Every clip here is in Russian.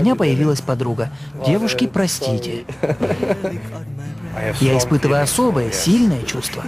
У меня появилась подруга. Девушки, простите. Я испытываю особое, сильное чувство.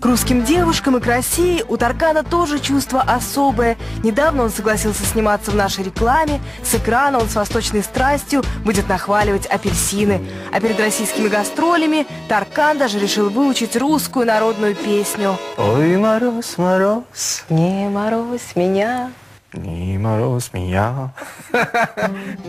К русским девушкам и к России у Таркана тоже чувство особое. Недавно он согласился сниматься в нашей рекламе. С экрана он с восточной страстью будет нахваливать апельсины. А перед российскими гастролями Таркан даже решил выучить русскую народную песню. Ой, мороз, мороз, Не морозь меня. Не мороз меня.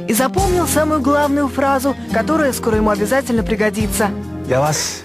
И запомнил самую главную фразу, которая скоро ему обязательно пригодится. Я вас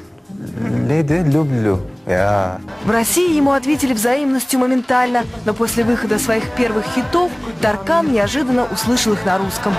леди люблю. Я В России ему ответили взаимностью моментально, но после выхода своих первых хитов Таркан неожиданно услышал их на русском.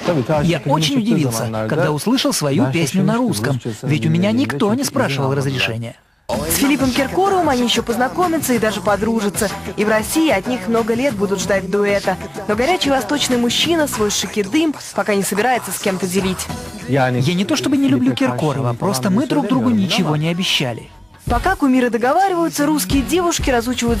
Я очень удивился, когда услышал свою песню на русском, ведь у меня никто не спрашивал разрешения. С Филиппом Киркоровым они еще познакомятся и даже подружатся. И в России от них много лет будут ждать дуэта. Но горячий восточный мужчина свой шикидым пока не собирается с кем-то делить. Я не то чтобы не люблю Киркорова, просто мы друг другу ничего не обещали. Пока кумиры договариваются, русские девушки разучивают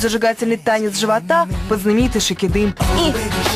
зажигательный танец живота под знаменитый шикидым. И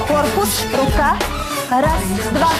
корпус, рука, раз, два.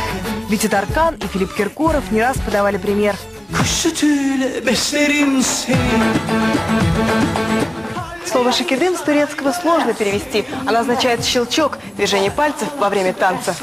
Ведь и Таркан, и Филипп Киркоров не раз подавали пример. Kuş sütüyle beslerim seni Слово «шикидым» с турецкого сложно перевести. Оно означает «щелчок», движение пальцев во время танца.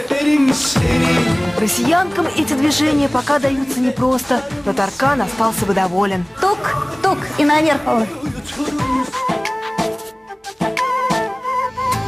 Россиянкам эти движения пока даются непросто, но Таркан остался бы доволен. Тук, тук и наверх. Ой.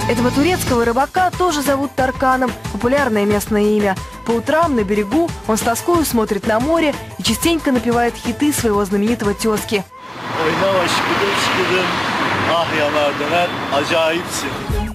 Этого турецкого рыбака тоже зовут Тарканом, популярное местное имя. По утрам на берегу он с тоскою смотрит на море и частенько напевает хиты своего знаменитого тезки.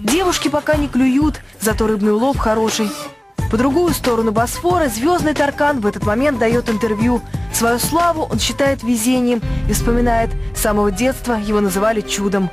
Девушки пока не клюют, зато рыбный улов хороший. По другую сторону Босфора звездный Таркан в этот момент дает интервью. Свою славу он считает везением и вспоминает, с самого детства его называли чудом.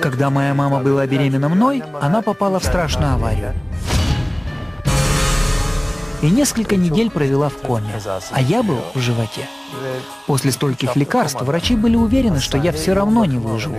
Когда моя мама была беременна мной, она попала в страшную аварию. И несколько недель провела в коме, а я был в животе. После стольких лекарств врачи были уверены, что я все равно не выживу.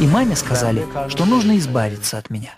И маме сказали, что нужно избавиться от меня.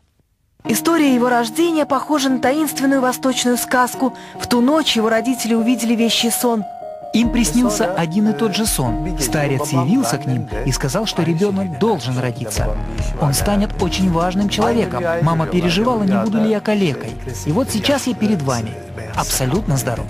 История его рождения похожа на таинственную восточную сказку. В ту ночь его родители увидели вещий сон. Им приснился один и тот же сон. Старец явился к ним и сказал, что ребенок должен родиться. Он станет очень важным человеком. Мама переживала, не буду ли я калекой. И вот сейчас я перед вами. Абсолютно здоров.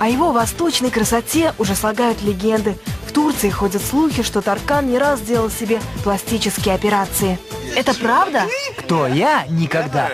О его восточной красоте уже слагают легенды. В Турции ходят слухи, что Таркан не раз делал себе пластические операции. Это правда? Кто я? Никогда.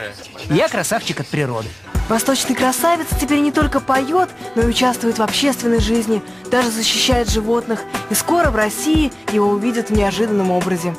Я красавчик от природы. Восточный красавец теперь не только поет, но и участвует в общественной жизни, даже защищает животных. И скоро в России его увидят в неожиданном образе.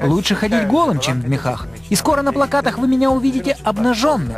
Лучше ходить голым, чем в мехах. И скоро на плакатах вы меня увидите обнаженным.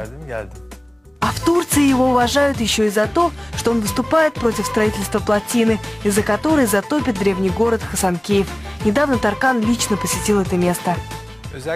А в Турции его уважают еще и за то, что он выступает против строительства плотины, из-за которой затопит древний город Хасанкеев. Недавно Таркан лично посетил это место.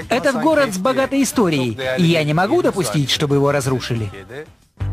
Этот город с богатой историей, и я не могу допустить, чтобы его разрушили.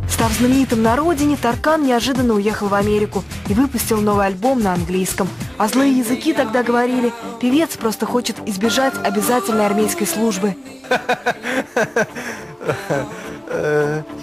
Став знаменитым на родине, Таркан неожиданно уехал в Америку и выпустил новый альбом на английском. А злые языки тогда говорили, певец просто хочет избежать обязательной армейской службы.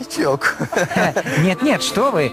Hiç Нет-нет, что вы.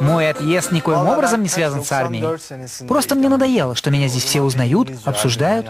Мой отъезд никоим образом не связан с армией. Просто мне надоело, что меня здесь все узнают, обсуждают.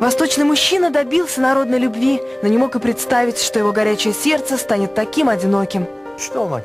Восточный мужчина добился народной любви, но не мог и представить, что его горячее сердце станет таким одиноким.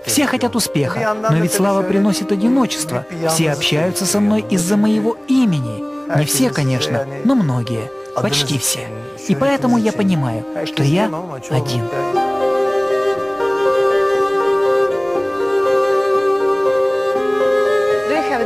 Все хотят успеха, но ведь слава приносит одиночество. Все общаются со мной из-за моего имени. Не все, конечно, но многие. Почти все. И поэтому я понимаю, что я один.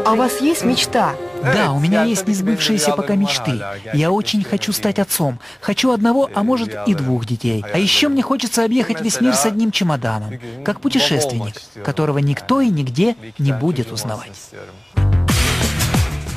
А у вас есть мечта? Да, у меня есть несбывшиеся пока мечты. Я очень хочу стать отцом. Хочу одного, а может и двух детей. А еще мне хочется объехать весь мир с одним чемоданом, как путешественник, которого никто и нигде не будет узнавать.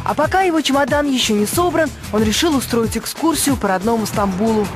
А пока его чемодан еще не собран, он решил устроить экскурсию по родному Стамбулу.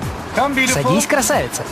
Садись, красавица.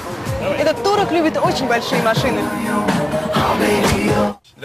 Этот турок любит очень большие машины.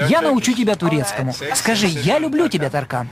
Я научу тебя турецкому. Скажи, я люблю тебя, Таркан.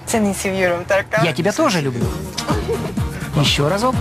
Я тебя тоже люблю. Еще разок.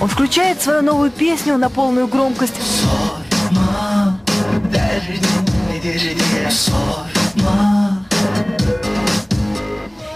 Он включает свою новую песню на полную громкость.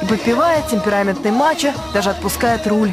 И подпевает темпераментный мачо, даже отпускает руль.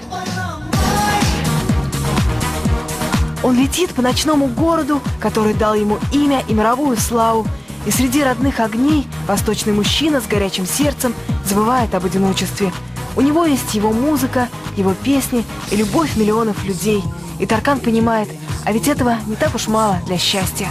Он летит по ночному городу, который дал ему имя и мировую славу. И среди родных огней восточный мужчина с горячим сердцем забывает об одиночестве. У него есть его музыка, его песни и любовь миллионов людей. И Таркан понимает, а ведь этого не так уж мало для счастья.